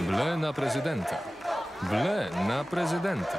Ble na prezydenta. Ble na prezydenta.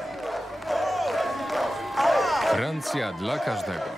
Francja dla każdego.